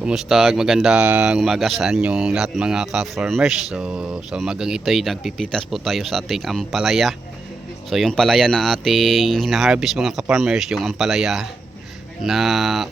Kumusta? Magandang umaga sa inyong lahat mga ka-farmers. So, so magang ito'y nagpipitas po tayo sa ating ampalaya. So, yung palaya na ating hinaharvest mga ka-farmers, yung ampalaya na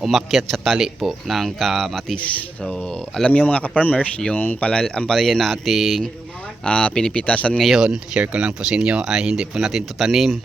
umakyat sa tali po ng kamatis. So, alam niyo mga ka-farmers, yung pala, ampalaya na ating ah, pinipitasan ngayon, share ko lang po sa inyo, ay hindi po natin to tanim.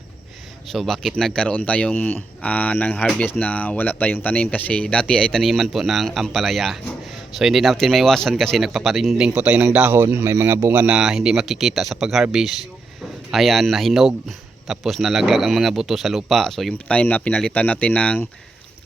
So bakit nagkaroon tayong ah, ng harvest na wala tayong tanim kasi dati ay taniman po ng ampalaya. So hindi natin maiwasan kasi nagpaparinding po tayo ng dahon, may mga bunga na hindi makikita sa pag-harvest. Ayan, nahinog tapos nalaglag ang mga buto sa lupa. So yung time na pinalitan natin ng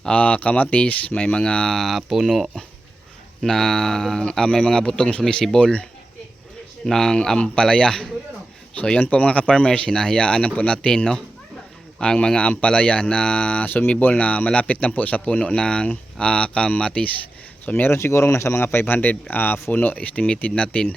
ah, kamatis, may mga puno na ah, may mga butong sumisibol ng ampalaya. So yun po mga ka-farmers, hinahayaan lang po natin no ang mga ampalaya na sumibol na malapit lang po sa puno ng ah, kamatis. So meron sigurong nasa mga 500 ah, puno estimated natin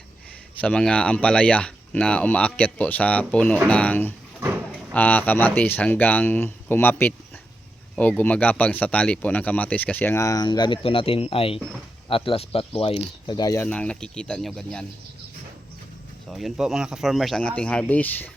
sa mga ampalaya na umaakyat po sa puno ng ah, kamatis hanggang kumapit o gumagapang sa tali po ng kamatis kasi ang, ang gamit po natin ay Atlas Flat Wine kagaya ng nakikita nyo ganyan. So yun po mga ka-farmers ang ating harvest.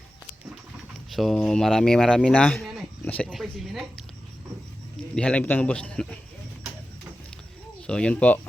So marami marami na. Nasa Di halay butang boss. So yun po.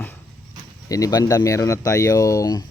Ini banda meron na tayong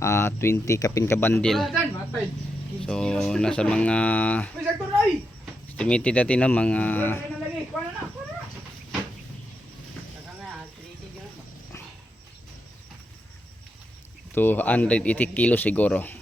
ah, 20 kapin ka bundle. So nasa mga estimated natin na mga 280 kilo siguro.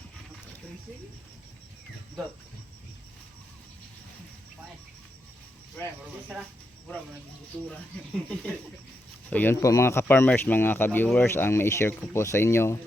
So yun po mga ka-farmers, mga ka-viewers, ang mai-share ko po sa inyo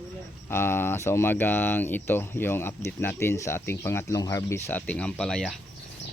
ah, sa umagang ito yung update natin sa ating pangatlong harvest sa ating ampalaya.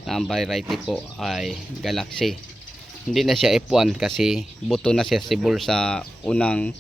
Na ang variety po ay Galaxy. Hindi na siya F1 kasi buto na siya sibol sa unang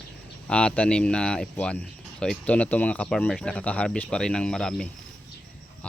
ah, tanim na F1. So ito na to mga ka-farmers, nakaka-harvest pa rin ng marami.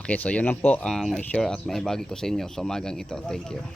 Okay, so yun lang po ang mai-share at maibagi ko sa inyo sa umagang ito. Thank you.